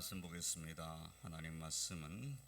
말씀 보겠습니다. 하나님 말씀은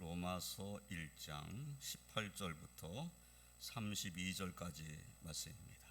로마서 1장 18절부터 32절까지 말씀입니다.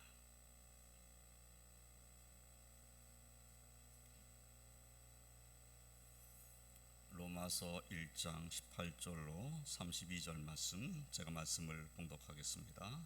로마서 1장 18절로 32절 말씀 제가 말씀을 봉독하겠습니다.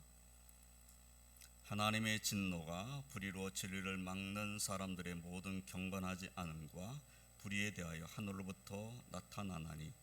하나님의 진노가 불의로 진리를 막는 사람들의 모든 경건하지 않음과 불의에 대하여 하늘로부터 나타나나니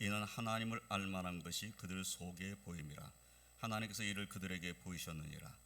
이는 하나님을 알만한 것이 그들 속에 보임이라. 하나님께서 이를 그들에게 보이셨느니라.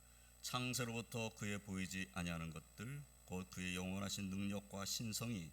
창세로부터 그에 보이지 아니하는 것들 곧 그의 영원하신 능력과 신성이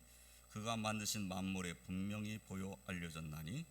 그가 만드신 만물에 분명히 보여 알려졌나니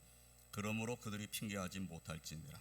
그러므로 그들이 핑계하지 못할지니라.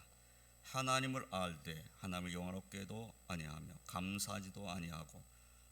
하나님을 알되 하나님을 영화롭게도 아니하며 감사하지도 아니하고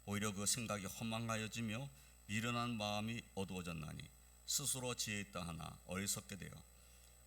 오히려 그 생각이 허망하여지며 미련한 마음이 어두워졌나니 스스로 지혜 있다 하나 어리석게 되어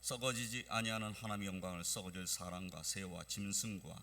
썩어지지 아니하는 하나님의 영광을 썩어질 사람과 새와 짐승과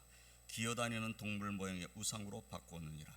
기어다니는 동물 모양의 우상으로 바꾸었느니라.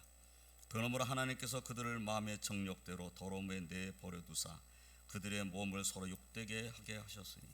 그러므로 하나님께서 그들을 마음의 정욕대로 더러움에 내버려 두사 그들의 몸을 서로 욕되게 하게 하셨으니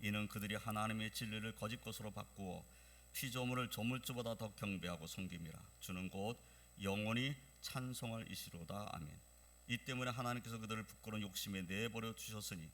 이는 그들이 하나님의 진리를 거짓 것으로 바꾸어 피조물을 조물주보다 더 경배하고 섬김이라. 주는 곧 영원히 찬송할 이시로다. 아멘 이 때문에 하나님께서 그들을 부끄러운 욕심에 내버려 주셨으니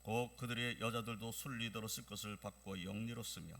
곧 그들의 여자들도 순리대로 쓸 것을 바꾸어 영리로 쓰며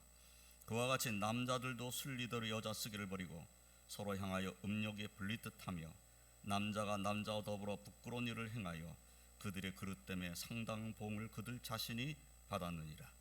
그와 같이 남자들도 순리대로 여자 쓰기를 버리고 서로 향하여 음욕에 불리듯하며 남자가 남자와 더불어 부끄러운 일을 행하여 그들의 그릇 때문에 상당 보응을 그들 자신이 받았느니라.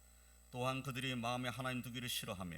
또한 그들이 마음에 하나님 두기를 싫어하며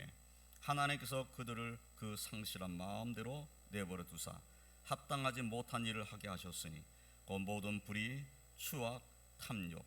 하나님께서 그들을 그 상실한 마음대로 내버려 두사 합당하지 못한 일을 하게 하셨으니 그 모든 불의 추악 탐욕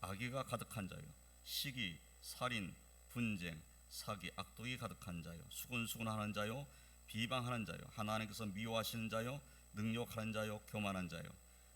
악의가 가득한 자요 시기 살인 분쟁 사기 악독이 가득한 자요 수군수군하는 자요 비방하는 자요 하나님께서 미워하시는 자요 능욕하는 자요 교만한 자요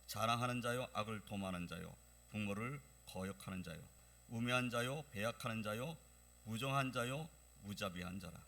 자랑하는 자요 악을 도마는 자요 부모를 거역하는 자요 우매한 자요 배약하는 자요 무정한 자요 무자비한 자라.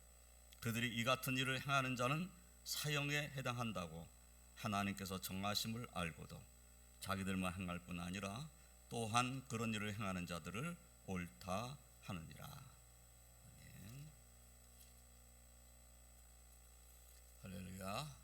그들이 이 같은 일을 행하는 자는 사형에 해당한다고 하나님께서 정하심을 알고도 자기들만 행할 뿐 아니라 또한 그런 일을 행하는 자들을 옳다 하느니라. 할렐루야.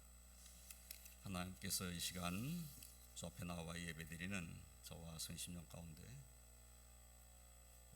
하나님께서 이 시간 저 앞에 나와 예배드리는 저와 선심령 가운데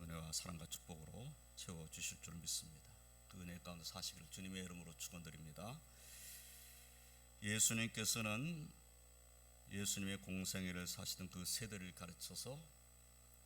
은혜와 사랑과 축복으로 채워 주실 줄 믿습니다. 그 은혜 가운데 사시기를 주님의 이름으로 축원드립니다. 예수님께서는 예수님의 공생애를 사시던 그 세대를 가르쳐서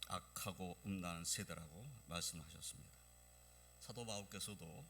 악하고 음란한 세대라고 말씀하셨습니다. 사도 바울께서도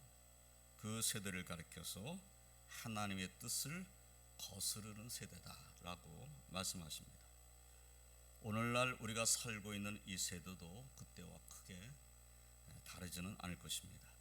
그 세대를 가리켜서 하나님의 뜻을 거스르는 세대다라고 말씀하십니다. 오늘날 우리가 살고 있는 이 세대도 그때와 크게 다르지는 않을 것입니다.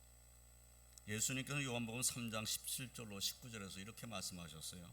예수님께서 요한복음 3장 17절로 19절에서 이렇게 말씀하셨어요.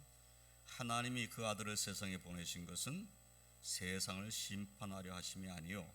하나님이 그 아들을 세상에 보내신 것은 세상을 심판하려 하심이 아니요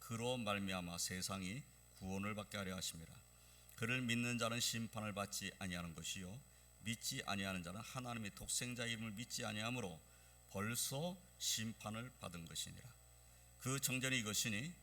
그로 말미암아 세상이 구원을 받게 하려 하심이라. 그를 믿는 자는 심판을 받지 아니하는 것이요 믿지 아니하는 자는 하나님의 독생자 이름을 믿지 아니하므로 벌써 심판을 받은 것이니라. 그 정전이 이것이니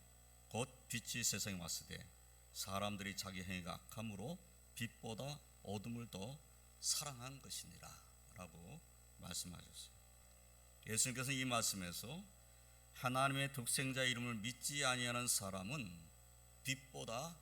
곧 빛이 세상에 왔을 때 사람들이 자기 행위가 악함으로 빛보다 어둠을 더 사랑한 것이니라 라고 말씀하셨어요. 예수님께서 이 말씀에서 하나님의 독생자 이름을 믿지 아니하는 사람은 빛보다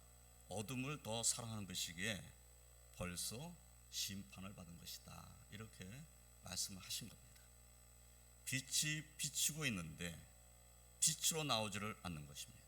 어둠을 더 사랑하는 것이기에 벌써 심판을 받은 것이다. 이렇게 말씀을 하신 겁니다. 빛이 비치고 있는데 빛으로 나오지를 않는 것입니다.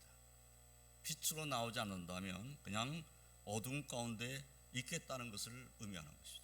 빛으로 나오지 않는다면 그냥 어둠 가운데 있겠다는 것을 의미하는 것이죠.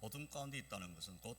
어둠 가운데 있다는 것은 곧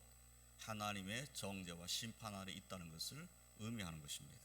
하나님의 정죄와 심판 아래 있다는 것을 의미하는 것입니다.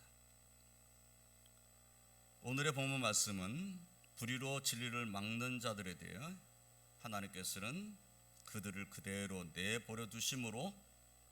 오늘의 본문 말씀은 불의로 진리를 막는 자들에 대해 하나님께서는 그들을 그대로 내버려 두심으로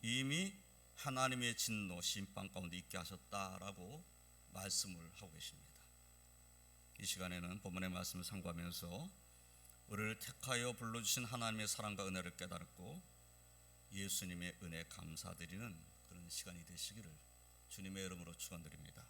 이미 하나님의 진노 심판 가운데 있게 하셨다라고 말씀을 하고 계십니다. 이 시간에는 본문의 말씀을 상고하면서 우리를 택하여 불러주신 하나님의 사랑과 은혜를 깨달았고 예수님의 은혜 감사드리는 그런 시간이 되시기를 주님의 이름으로 축원드립니다.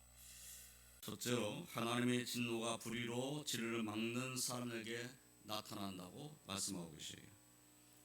첫째로 하나님의 진노가 불의로 진리를 막는 사람에게 나타난다고 말씀하고 계시요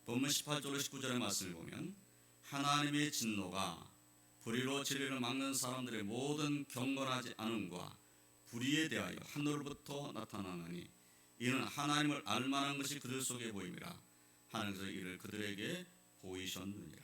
본문 18절 19절의 말씀을 보면 하나님의 진노가 불의로 진리를 막는 사람들의 모든 경건하지 않음과 불의에 대하여 하늘로부터 나타나느니 이는 하나님을 알만한 것이 그들 속에 보임이라 하나님께서 이를 그들에게 보이셨느니라.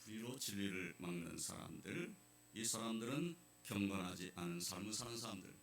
불의로 진리를 막는 사람들 이 사람들은 경건하지 않은 삶을 사는 사람들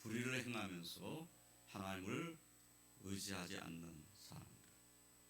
불의를 행하면서 하나님을 의지하지 않는 사람들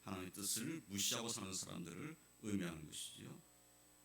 하나님의 뜻을 무시하고 사는 사람들을 의미하는 것이지요.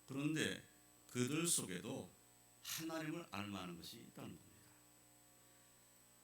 그런데 그들 속에도 하나님을 알만한 것이 있다는 겁니다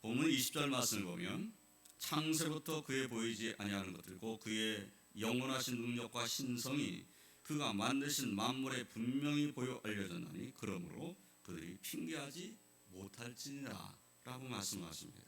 본문 20절 말씀을 보면 창세부터 그에 보이지 아니하는 것들고 그의 영원하신 능력과 신성이 그가 만드신 만물에 분명히 보여 알려졌나니 그러므로 그들이 핑계하지 못할지니라 라고 말씀하십니다.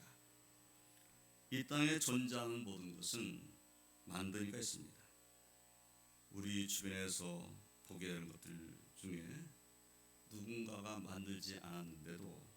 이 땅에 존재하는 모든 것은 만드니가 있습니다. 우리 주변에서 보게 되는 것들 중에 누군가가 만들지 않았는데도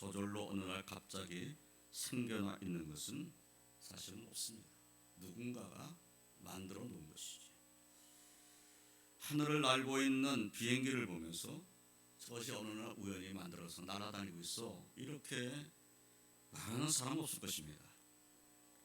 저절로 어느 날 갑자기 생겨나 있는 것은 사실은 없습니다. 누군가가 만들어 놓은 것이죠. 하늘을 날고 있는 비행기를 보면서 저것이 어느 날 우연히 만들어서 날아다니고 있어 이렇게 말하는 사람 없을 것입니다.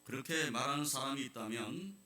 그렇게 말하는 사람이 있다면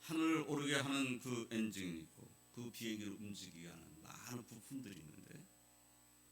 하늘을 오르게 하는 그 엔진이 있고 그 비행기를 움직이게 하는 많은 부품들이 있는데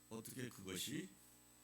어떻게 그것이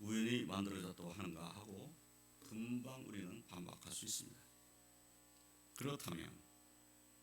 우연히 만들어졌다고 하는가 하고 금방 우리는 반박할 수 있습니다. 그렇다면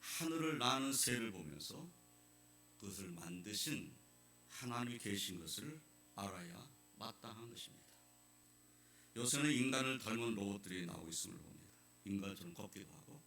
하늘을 나는 새를 보면서 그것을 만드신 하나님이 계신 것을 알아야 마땅한 것입니다. 요새는 인간을 닮은 로봇들이 나오고 있음을 봅니다. 인간처럼 걷기도 하고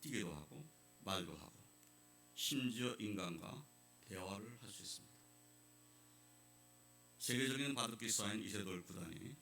뛰기도 하고 말도 하고 심지어 인간과 대화를 할 수 있습니다. 세계적인 바둑 기사인 이세돌 구단이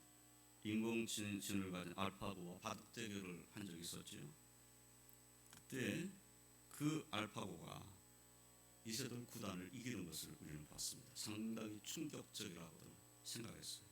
인공지능을 가진 알파고와 바둑 대결을 한 적이 있었지요. 그때 그 알파고가 이세돌 구단을 이기는 것을 우리는 봤습니다. 상당히 충격적이라고 생각했어요.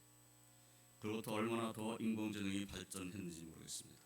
그로부터 얼마나 더 인공지능이 발전했는지 모르겠습니다.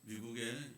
미국의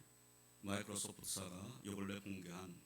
마이크로소프트사가 요 근래 공개한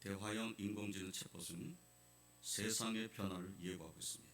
대화형 인공지능 챗봇은 세상의 변화를 예고하고 있습니다.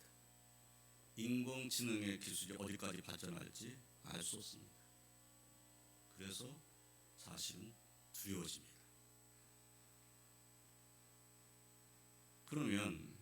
인공지능의 기술이 어디까지 발전할지 알 수 없습니다. 그래서 사실은 두려워집니다. 그러면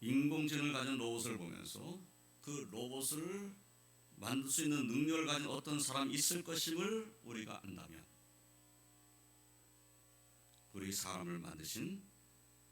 인공지능을 가진 로봇을 보면서 그 로봇을 만들 수 있는 능력을 가진 어떤 사람이 있을 것임을 우리가 안다면 우리 사람을 만드신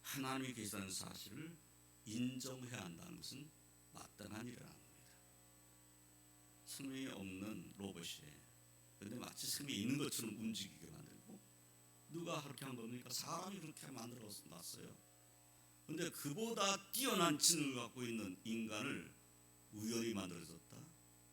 하나님이 계시다는 사실을 인정해야 한다는 것은 마땅한 일이라는 겁니다. 생명이 없는 로봇이 근데 마치 생명이 있는 것처럼 움직이게 만들고 누가 그렇게 한 겁니까? 사람이 그렇게 만들어 놨어요. 근데 그보다 뛰어난 지능을 갖고 있는 인간을 우연히 만들어졌다.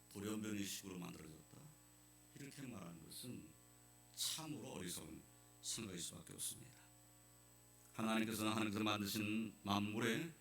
돌연변이 식으로 만들어졌다. 이렇게 말하는 것은 참으로 어리석은 생각일 수밖에 없습니다. 하나님께서는 하나님께서 만드신 만물에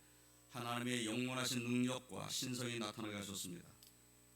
하나님의 영원하신 능력과 신성이 나타나게 하셨습니다.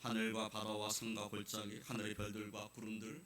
하늘과 바다와 산과 골짜기, 하늘의 별들과 구름들,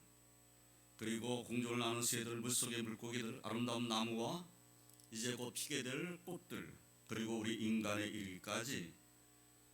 그리고 공중을 나는 새들, 물속의 물고기들, 아름다운 나무와 이제 곧 피게 될 꽃들, 그리고 우리 인간의 이르기까지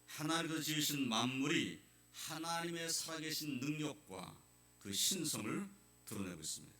하나님께서 지으신 만물이 하나님의 살아계신 능력과 그 신성을 드러내고 있습니다.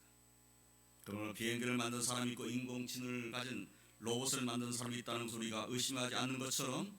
그러나 비행기를 만든 사람이 있고 인공지능을 가진 로봇을 만든 사람이 있다는 소리가 의심하지 않는 것처럼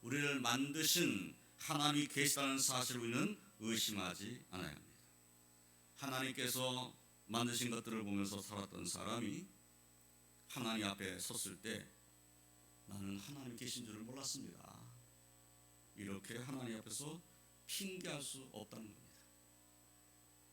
우리를 만드신 하나님이 계시다는 사실을 우리는 의심하지 않아야 합니다. 하나님께서 만드신 것들을 보면서 살았던 사람이 하나님 앞에 섰을 때 나는 하나님 계신 줄을 몰랐습니다. 이렇게 하나님 앞에서 핑계할 수 없다는 겁니다.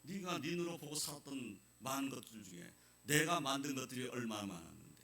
네가 네 눈으로 보고 살았던 많은 것들 중에 내가 만든 것들이 얼마나 많았는데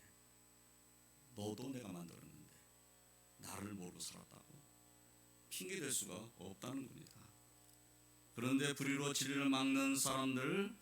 너도 내가 만들었는데 나를 모르고 살았다고 핑계댈 수가 없다는 겁니다. 그런데 불의로 진리를 막는 사람들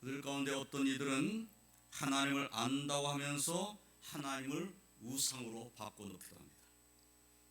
그들 가운데 어떤 이들은 하나님을 안다고 하면서 하나님을 우상으로 바꿔놓기도 합니다.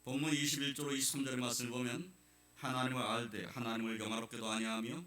본문 21절로 23절의 말씀을 보면 하나님을 알되 하나님을 영화롭게도 아니하며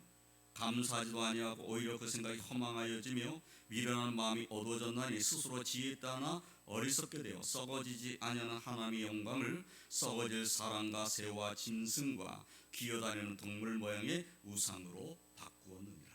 감사하지도 아니하고 오히려 그 생각이 허망하여지며 미련한 마음이 어두워졌나니 스스로 지혜있다나 어리석게 되어 썩어지지 아니하는 하나님의 영광을 썩어질 사람과 새와 짐승과 기어다니는 동물 모양의 우상으로 바꾸었느니라.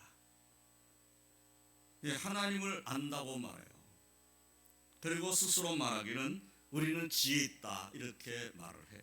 예, 하나님을 안다고 말해요. 그리고 스스로 말하기는 우리는 지혜 있다 이렇게 말을 해요.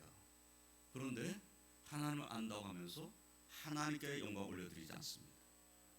그런데 하나님을 안다고 하면서 하나님께 영광 올려드리지 않습니다.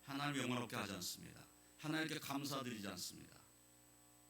하나님 영광롭게 하지 않습니다. 하나님께 감사드리지 않습니다.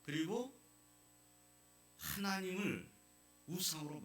그리고 하나님을 우상으로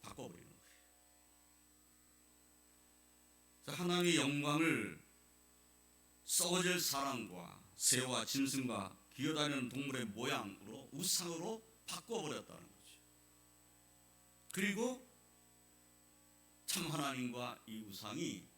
바꿔버리는 거예요. 하나님의 영광을 썩어질 사람과 새와 짐승과 기어다니는 동물의 모양으로 우상으로 바꿔버렸다는 거죠. 그리고 참 하나님과 이 우상이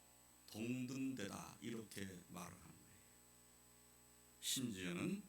동등되다 이렇게 말을 하는 거예요. 심지어는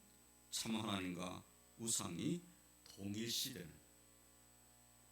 참 하나님과 우상이 동일시되는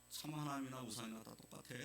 참 하나님이나 우상이나 다 똑같아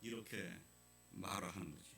이렇게 말을 하는 거지.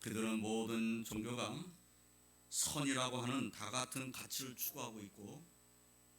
그들은 모든 종교가 선이라고 하는 다 같은 가치를 추구하고 있고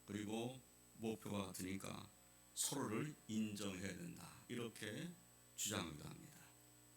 그리고 목표가 같으니까 서로를 인정해야 된다 이렇게 주장하기도 합니다.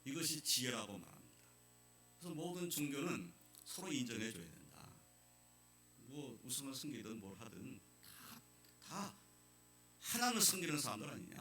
이것이 지혜라고 말합니다. 그래서 모든 종교는 서로 인정해 줘야 된다. 뭐 우상을 섬기든 뭘 하든 다, 다 하나님을 섬기는 사람들 아니냐.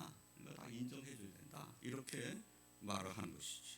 다 인정해 줘야 된다. 이렇게 말을 하는 것이지.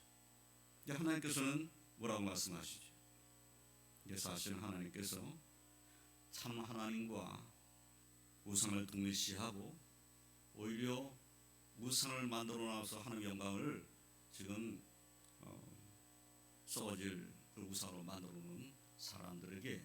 하나님께서는 뭐라고 말씀하시죠? 사실은 하나님께서 참 하나님과 우상을 동일시하고 오히려 우상을 만들어 놔서 하는 영광을 지금 어, 썩어질 그 우상으로 만들어 놓은 사람들에게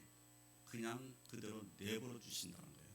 그냥 그대로 내버려 주신다는 거예요.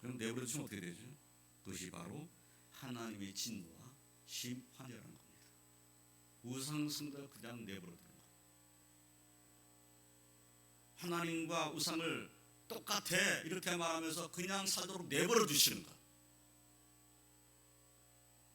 그럼 내버려 주면 어떻게 되죠? 그것이 바로 하나님의 진노와 심판이라는 겁니다. 우상 숭배를 그냥 내버려 두는 거. 하나님과 우상을 똑같아 이렇게 말하면서 그냥 살도록 내버려 두시는 것.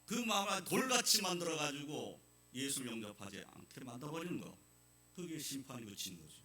그 마음을 돌같이 만들어 가지고 예수를 영접하지 않게 만들어 버리는 거. 그게 심판이고 진노죠.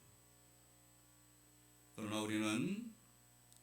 그러나 우리는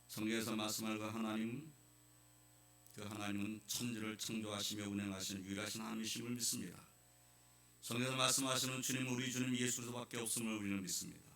성경에서 말씀할 그 하나님 그 하나님은 천지를 창조하시며 운행하시는 유일하신 하나님이심을 믿습니다. 성경에서 말씀하시는 주님 우리 주님 예수밖에 없음을 우리는 믿습니다.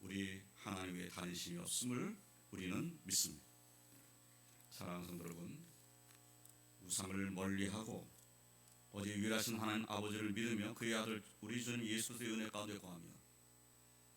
우리 하나님 외에 다른 신이 없음을 우리는 믿습니다. 사랑하는 성도 여러분, 우상을 멀리하고 오직 유일하신 하나님 아버지를 믿으며 그의 아들 우리 주님 예수의 은혜 가운데 거하며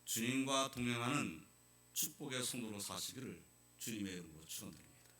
주님과 동행하는 축복의 성도로 사시기를 주님의 이름으로 축원드립니다.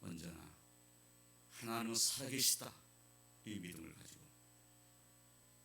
언제나 하나님은 살아계시다 이 믿음을 가지고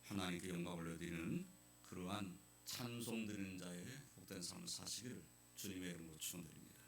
하나님께 영광을 올려드리는 그러한 찬송 드리는 자의 복된 삶을 사시기를 주님의 이름으로 축원드립니다.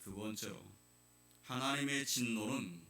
두 번째로 하나님의 진노는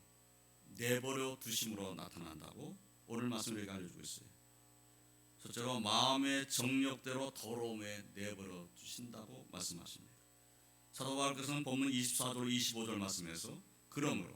내버려 두심으로 나타난다고 오늘 말씀을 알려주고 있어요. 첫째로 마음의 정력대로 더러움에 내버려 두신다고 말씀하십니다. 사도 바울께서는 본문 24절 25절 말씀에서 그러므로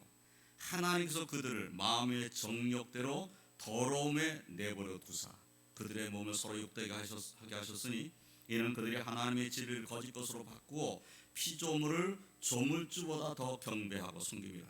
하나님께서 그들을 마음의 정력대로 더러움에 내버려 두사 그들의 몸을 서로 욕되게 하게 하셨으니 이는 그들이 하나님의 진리를 거짓 것으로 바꾸어 피조물을 조물주보다 더 경배하고 섬김이라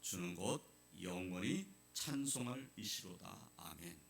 주는 곧 영원히 찬송할 이시로다. 아멘.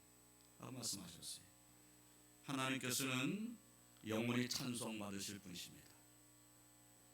말씀하셨어요. 하나님께서는 영원히 찬송 받으실 분이십니다.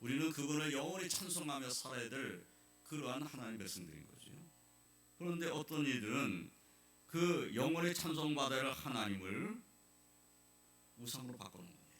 우리는 그분을 영원히 찬송하며 살아야 될 그러한 하나님의 백성들인 거죠. 그런데 어떤 이들은 그 영원히 찬송받아야 할 하나님을 우상으로 바꿔놓은 겁니다.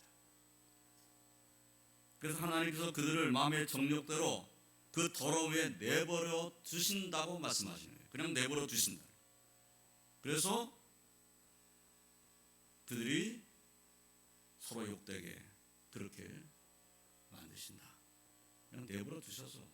그래서 하나님께서 그들을 마음의 정력대로 그 더러움에 내버려 두신다고 말씀하시는 거예요. 그냥 내버려 두신다. 그래서 그들이 서로 욕되게 그렇게 만드신다. 그냥 내버려 두셔서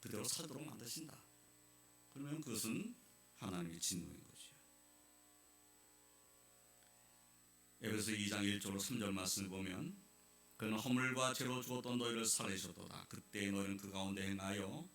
그대로 살도록 만드신다. 그러면 그것은 하나님의 진노인 거죠. 에베소 2장 1절로 3절 말씀을 보면 그는 허물과 죄로 죽었던 너희를 살리셨도다. 그때 너희는 그 가운데 행하여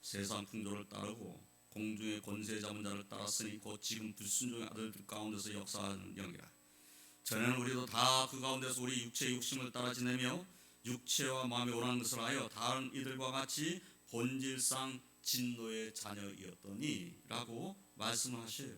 세상 풍조를 따르고 공중의 권세 잡은 자를 따랐으니 곧 지금 불순종의 아들들 가운데서 역사하는 영이라. 전에는 우리도 다 그 가운데서 우리 육체의 욕심을 따라 지내며 육체와 마음에 원하는 것을 하여 다른 이들과 같이 본질상 진노의 자녀이었더니라고 말씀하셔요.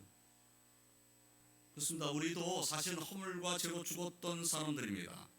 그렇습니다. 우리도 사실은 허물과 죄로 죽었던 사람들입니다.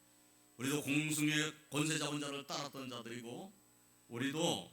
우리도 공중의 권세 잡은 자를 따랐던 자들이고 우리도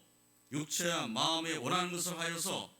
육체와 마음에 원하는 것을 하여서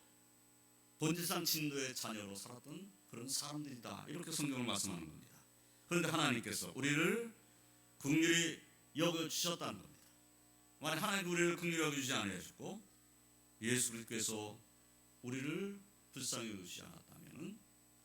본질상 진노의 자녀로 살았던 그런 사람들이다. 이렇게 성경을 말씀하는 겁니다. 그런데 하나님께서 우리를 긍휼히 여겨 주셨다는 겁니다. 만약 하나님 우리를 긍휼히 여겨 주지 않으셨고 예수 그리스도께서 우리를 불쌍히 여기지 않았다면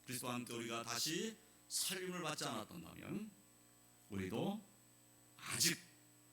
그리스도와 함께 우리가 다시 살림을 받지 않았던다면 우리도 아직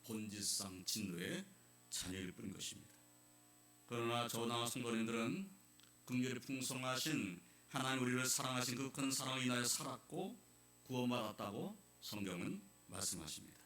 본질상 진노의 자녀일 뿐인 것입니다. 그러나 저나 성도님들은 긍휼이 풍성하신 하나님 우리를 사랑하신 그 큰 사랑을 인하여 살았고 구원받았다고 성경은 말씀하십니다.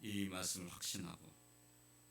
이 말씀을 확신하고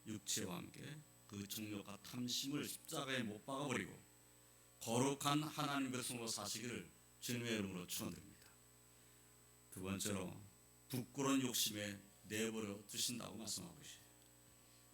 육체와 함께 그 정욕과 탐심을 십자가에 못 박아버리고 거룩한 하나님 백성으로 사시기를 주님의 이름으로 축원드립니다. 두 번째로 부끄러운 욕심에 내버려 두신다고 말씀하고 계시죠.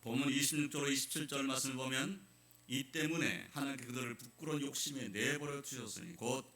본문 26절 27절 말씀을 보면 이 때문에 하나님께 그들을 부끄러운 욕심에 내버려 두셨으니 곧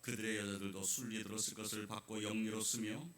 그들의 여자들도 순리 들었을 것을 받고 영리로 쓰며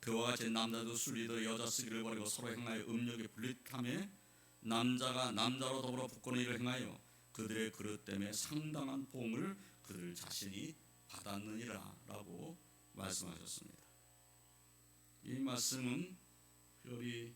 그와 같이 남자도 순리 들어 여자 쓰기를 버리고 서로 행하여 음욕에 분릿함에 남자가 남자로 더불어 부끄러운 일을 행하여 그들의 그릇 때문에 상당한 보응을 그들 자신이 받았느니라라고 말씀하셨습니다. 이 말씀은 여기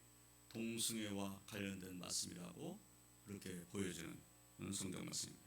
동승회와 관련된 말씀이라고 그렇게 보여지는 성경 말씀입니다.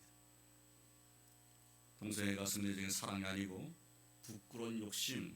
동성애가 승리적인 사랑이 아니고 부끄러운 욕심,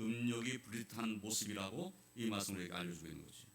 음욕이 불릿한 모습이라고 이 말씀을 우리에게 알려주고 있는 거죠.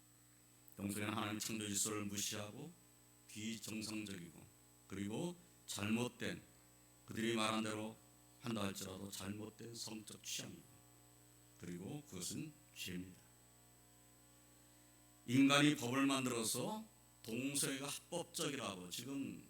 동성애는 하나님 창조 질서를 무시하고 비정상적이고 그리고 잘못된 그들이 말한 대로 한다 할지라도 잘못된 성적 취향이고 그리고 그것은 죄입니다. 인간이 법을 만들어서 동성애가 합법적이라고 지금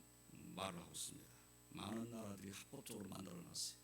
말을 하고 있습니다. 많은 나라들이 합법적으로 만들어 놨어요.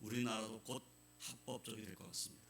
우리나라도 곧 합법적이 될 것 같습니다.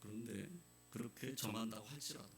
그런데 그렇게 정한다고 할지라도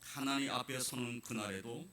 하나님 앞에 서는 그날에도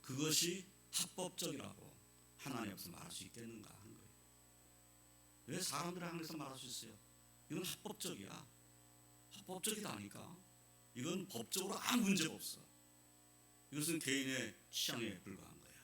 그것이 합법적이라고 하나님 앞에서 말할 수 있겠는가 하는 거예요. 왜 사람들이 하늘에서 말할 수 있어요? 이건 합법적이야. 합법적이다니까. 이건 법적으로 아무 문제가 없어. 이것은 개인의 취향에 불과한 거야.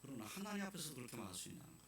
그러나 하나님 앞에서 그렇게 말할 수 있다는 거예요.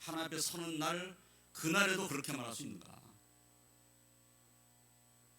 하나님 앞에 서는 날 그날에도 그렇게 말할 수 있는가?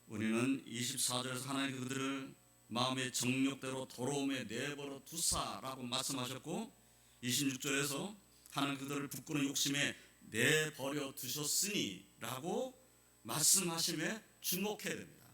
우리는 24절에서 하나님 그들을 마음의 정욕대로 더러움에 내버려 두사라고 말씀하셨고 26절에서 하나님 그들을 부끄러운 욕심에 내버려 두셨으니라고 말씀하심에 주목해야 됩니다.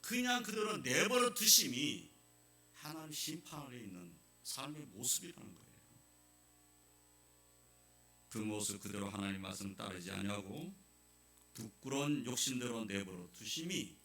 그냥 그들은 내버려 두심이 하나님 심판 아래 있는 삶의 모습이라는 거예요. 그 모습 그대로 하나님 말씀 따르지 아니하고 부끄러운 욕심대로 내버려 두심이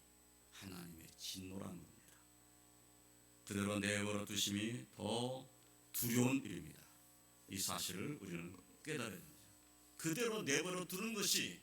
하나님의 진노라는 겁니다. 그대로 내버려 두심이 더 두려운 일입니다. 이 사실을 우리는 깨달아야 됩니다. 그대로 내버려 두는 것이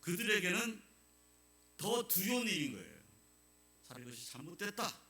그들에게는 더 두려운 일인 거예요. 사실 이것이 잘못됐다.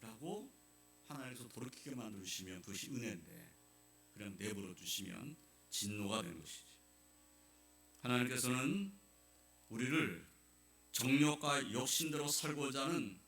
라고 하나님께서 돌이키게 만들시면 그것이 은혜인데 그냥 내버려 두시면 진노가 되는 것이죠. 하나님께서는 우리를 정욕과 욕심대로 살고자 하는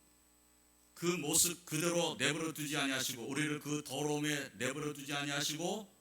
그 모습 그대로 내버려 두지 아니하시고 우리를 그 더러움에 내버려 두지 아니하시고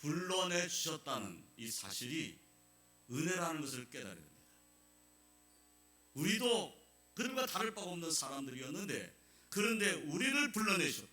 불러내 주셨다는 이 사실이 은혜라는 것을 깨달아야 됩니다. 우리도 그들과 다를 바가 없는 사람들이었는데 그런데 우리를 불러내셨다.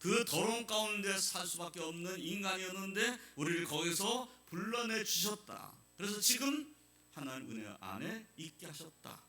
그 더러운 가운데 살 수밖에 없는 인간이었는데 우리를 거기서 불러내 주셨다. 그래서 지금 하나님 은혜 안에 있게 하셨다.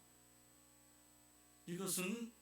이것은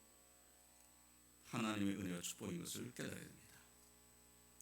하나님의 은혜와 축복인 것을 깨달아야 됩니다.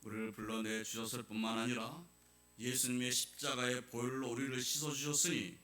우리를 불러내 주셨을 뿐만 아니라 예수님의 십자가의 보혈로 우리를 씻어 주셨으니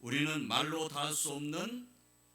우리는 말로 다 할 수 없는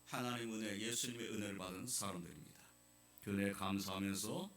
하나님 은혜, 예수님의 은혜를 받은 사람들입니다. 그 은혜에 감사하면서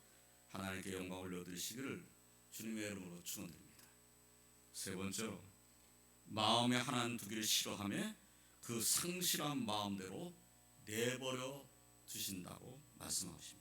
하나님께 영광을 얻으시기를 주님의 이름으로 축원드립니다. 세 번째로 마음에 하나님 두기를 싫어하며 그 상실한 마음대로 내버려 두신다고 말씀하십니다.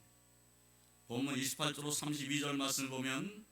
본문 28절로 32절 말씀을 보면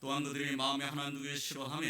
또한 그들이 마음에 하나님 두기를 싫어하며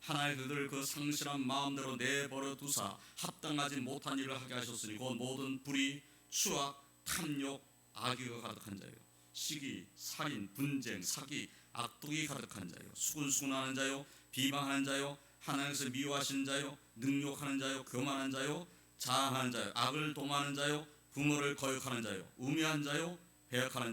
하나님 그들을 그 상실한 마음대로 내버려 두사 합당하지 못한 일을 하게 하셨으니 곧 모든 불의, 추악, 탐욕, 악의가 가득한 자요. 시기, 살인, 분쟁, 사기, 악독이 가득한 자요. 수군수군하는 자요 비방하는 자요 하나님께서 미워하시는 자요 능욕하는 자요 교만한 자요 자아하는 자요 악을 도모하는 자요 부모를 거역하는 자요 우매한 자요 배역하는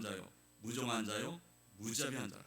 자요 무정한 자요 무자비한 자라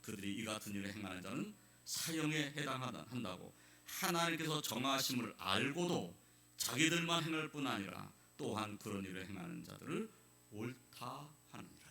그들이 이 같은 일을 행하는 자는 사형에 해당한다고 하나님께서 정하심을 알고도 자기들만 행할 뿐 아니라 또한 그런 일을 행하는 자들을 옳다 하느니라.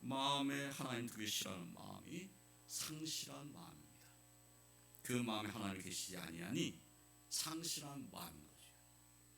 마음에 하나님 두기 싫어하는 마음이 상실한 마음입니다. 그 마음에 하나님 계시지 아니하니 상실한 마음인 거죠.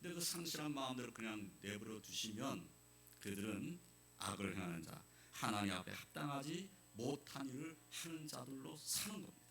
근데 그 상실한 마음대로 그냥 내버려 두시면 그들은 악을 행하는 자, 하나님 앞에 합당하지 못한 일을 하는 자들로 사는 겁니다.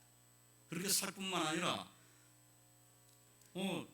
그렇게 살 뿐만 아니라 어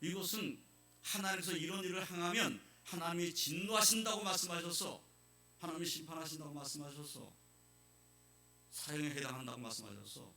이것은 하나님께서 이런 일을 행하면 하나님이 진노하신다고 말씀하셔서 하나님이 심판하신다고 말씀하셔서 사형에 해당한다고 말씀하셔서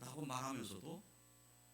라고 말하면서도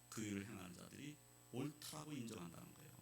그 일을 행하는 자들이 옳다고 인정한다는 거예요.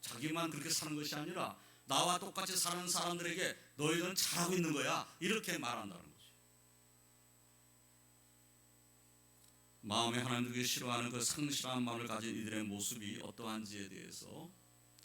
자기만 그렇게 사는 것이 아니라 나와 똑같이 사는 사람들에게 너희들은 잘하고 있는 거야. 이렇게 말한다는 거죠. 마음에 하나님 두기 싫어하는 그 상실한 마음을 가진 이들의 모습이 어떠한지에 대해서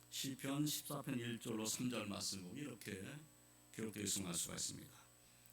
시편 14편 1절로 3절 말씀을 보면 이렇게 기록되어 있음을 알 수가 있습니다.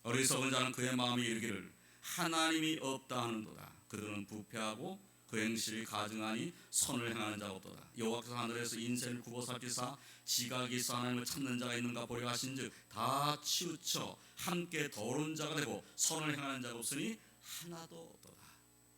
어리석은 자는 그의 마음이 이르기를 하나님이 없다 하는도다. 그들은 부패하고 그 행실이 가증하니 선을 행하는 자가 없도다. 여호와께서 하늘에서 인생을 살피사 지각이 있어 하나님을 찾는 자가 있는가 보려 하신즉 다 치우쳐 함께 더러운 자가 되고 선을 행하는 자가 없으니 하나도 없도다.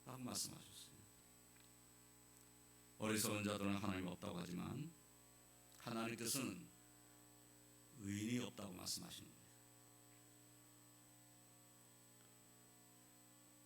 라고 말씀하셨어요. 어리석은 자들은 하나님 없다고 하지만 하나님께서는 의인이 없다고 말씀하시는 겁니다.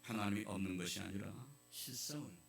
하나님이 없는 것이 아니라 실상을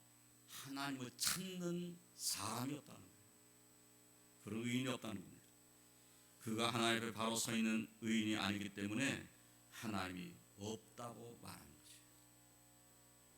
하나님을 찾는 사람이 없다는 거예요. 그런 의인이 없다는 겁니다. 그가 하나님 앞에 바로 서 있는 의인이 아니기 때문에 하나님이 없다고 말하는 거죠.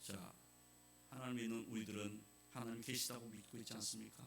자, 하나님 있는 우리들은 하나님 계시다고 믿고 있지 않습니까?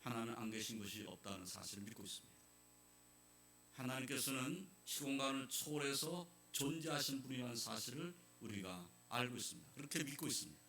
하나님 안 계신 것이 없다는 사실을 믿고 있습니다. 하나님께서는 시공간을 초월해서 존재하신 분이라는 사실을 우리가 알고 있습니다. 그렇게 믿고 있습니다.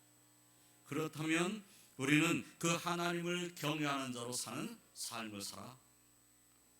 그렇다면 우리는 그 하나님을 경외하는 자로 사는 삶을 살아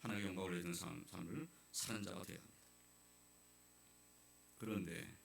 하나님의 영광을 내는 삶을 사는 자가 되어야 합니다. 그런데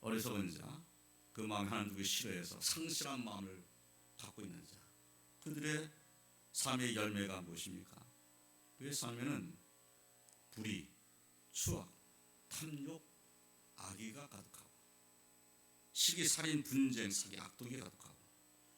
어리석은 자, 그 마음에 하나님 두기 싫어해서 상실한 마음을 갖고 있는 자, 그들의 삶의 열매가 무엇입니까? 그의 삶에는 불의, 추악, 탐욕, 악의가 가득하고 시기, 살인, 분쟁, 사기, 악독이 가득하고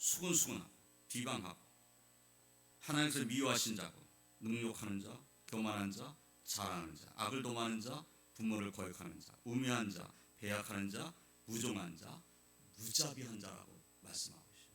수근수근하고 비방하고 하나님께서 미워하신 자고 능욕하는 자, 교만한 자, 잘하는 자, 악을 도모하는 자, 부모를 거역하는 자, 우매한 자, 배약하는 자, 무종한 자, 무자비한 자라고 말씀하고 있어요.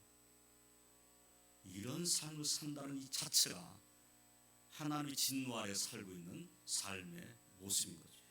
이런 삶을 산다는 이 자체가 하나님의 진노 아래 살고 있는 삶의 모습인 거죠.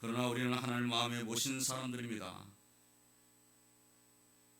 그러나 우리는 하나님 마음에 모신 사람들입니다.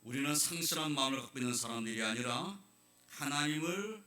우리는 상실한 마음을 갖고 있는 사람들이 아니라 하나님을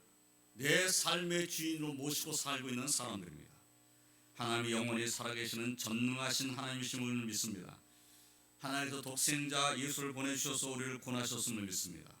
내 삶의 주인으로 모시고 살고 있는 사람들입니다. 하나님이 영원히 살아계시는 전능하신 하나님이심을 믿습니다. 하나님께서 독생자 예수를 보내주셔서 우리를 구원하셨음을 믿습니다.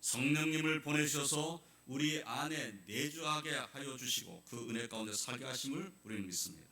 성령님을 보내주셔서 우리 안에 내주하게 하여 주시고 그 은혜 가운데 살게 하심을 우리는 믿습니다.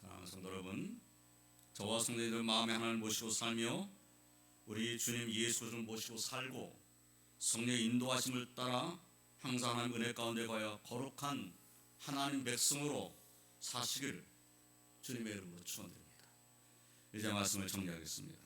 사랑하는 성도 여러분, 저와 성도님들 마음에 하나님을 모시고 살며 우리 주님 예수 그리스도를 모시고 살고 성령의 인도하심을 따라 항상 하나님 은혜 가운데 가여 거룩한 하나님 백성으로 사시기를 주님의 이름으로 축원드립니다. 이제 말씀을 정리하겠습니다.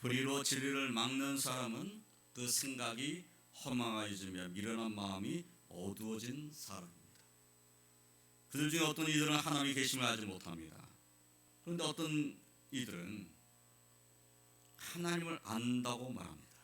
불의로 진리를 막는 사람은 그 생각이 허망해지며 미련한 마음이 어두워진 사람입니다. 그들 중에 어떤 이들은 하나님의 계심을 알지 못합니다. 그런데 어떤 이들은 하나님을 안다고 말합니다.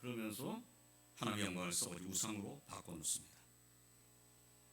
그러면서 하나님의 영광을 써버리 우상으로 바꿔놓습니다.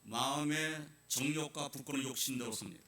마음의 정욕과 부끄러운 욕심대로 삽니다.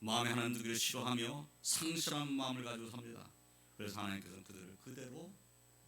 마음에 하나님 두기를 싫어하며 상실한 마음을 가지고 삽니다. 그래서 하나님께서는 그들을 그대로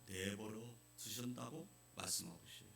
내버려 두신다고 말씀하고 계세요.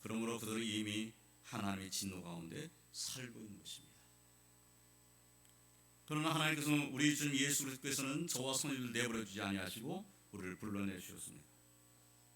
그러므로 그들은 이미 하나님의 진노 가운데 살고 있는 것입니다. 그러나 하나님께서는 우리 주님 예수 그리스도께서는 저와 성도를 내버려 두지 아니하시고 우리를 불러내 주셨습니다.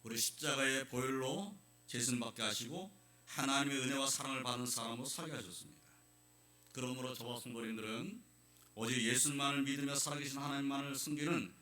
우리 십자가의 보혈로 죄선 받게 하시고 하나님의 은혜와 사랑을 받은 사람으로 살게 하셨습니다. 그러므로 저와 성도님들은 오직 예수만을 믿으며 살아계신 하나님만을 섬기는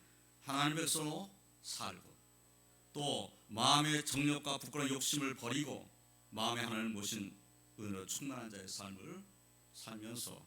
하나님 백성으로 살고 또 마음의 정욕과 부끄러운 욕심을 버리고 마음에 하나님을 모신 은혜로 충만한 자의 삶을 살면서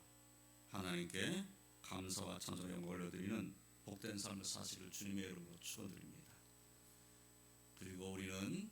하나님께 감사와 찬송의 영광을 올려드리는 복된 삶을 사실을 주님의 이름으로 축원드립니다. 그리고 우리는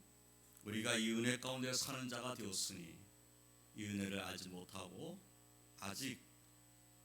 우리가 이 은혜 가운데 사는 자가 되었으니 이 은혜를 알지 못하고 아직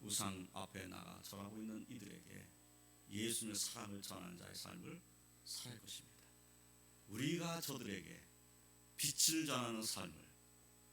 우상 앞에 나가 절하고 있는 이들에게 예수님의 사랑을 전하는 자의 삶을 살 것입니다. 우리가 저들에게 빛을 전하는 삶을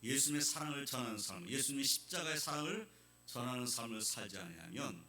예수님의 사랑을 전하는 삶, 예수님의 십자가의 사랑을 전하는 삶을 살지 아니하면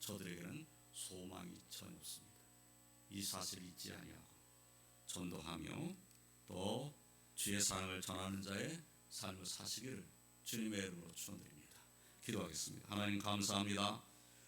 저들에게는 소망이 전혀 없습니다. 이 사실을 잊지 아니하고 전도하며 또 주의 사랑을 전하는 자의 삶을 사시기를 주님의 이름으로 축원드립니다. 기도하겠습니다. 하나님 감사합니다.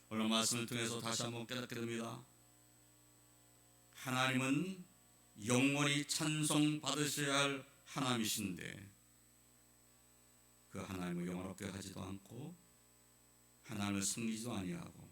오늘 말씀을 통해서 다시 한번 깨닫게 됩니다. 하나님은 영원히 찬송 받으셔야 할 하나님이신데 그 하나님을 영원롭게 하지도 않고 하나님을 섬기지도 아니하고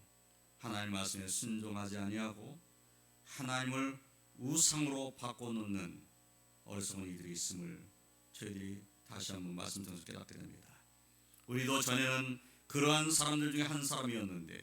하나님 말씀에 순종하지 아니하고 하나님을 우상으로 바꿔놓는 어리석은 이들이 있음을 저희들이 다시 한번 말씀 통해서 깨닫게 됩니다. 우리도 전에는 그러한 사람들 중에 한 사람이었는데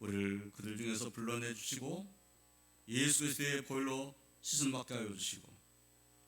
우리를 그들 중에서 불러내 주시고 예수 그리스도의 보혈로 씻음 받게 하여 주시고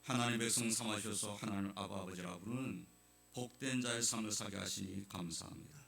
하나님 백성 삼으셔서 하나님 아바 아버지라 부르는 복된 자의 삶을 살게 하시니 감사합니다.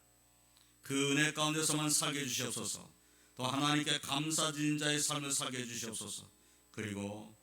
그 은혜 가운데서만 살게 해 주시옵소서. 또 하나님께 감사드린 자의 삶을 살게 해 주시옵소서. 그리고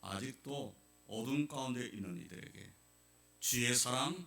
아직도 어둠 가운데 있는 이들에게 주의 사랑,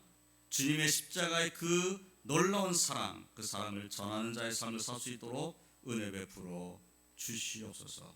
주님의 십자가의 그 놀라운 사랑, 그 사랑을 전하는 자의 삶을 살 수 있도록 은혜 베풀어 주시옵소서.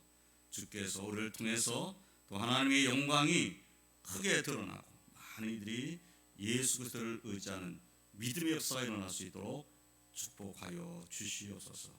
주께서 우리를 통해서 또 하나님의 영광이 크게 드러나고 많은 이들이 예수 그리스도를 의지하는 믿음의 역사가 일어날 수 있도록 축복하여 주시옵소서.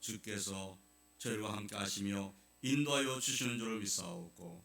주께서 저희와 함께 하시며 인도하여 주시는 줄을 믿사옵고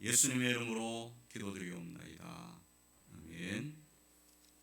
예수님의 이름으로 기도드리옵나이다. 아멘.